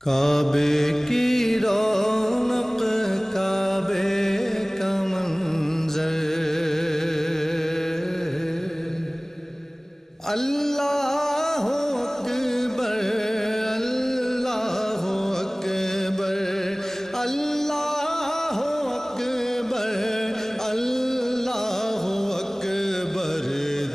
काबे की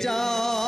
भेजा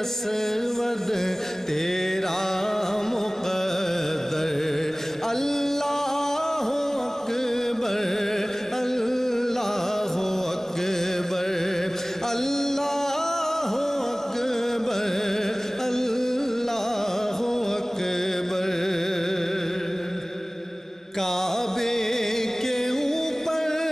असवद तेरा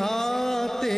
सिखाते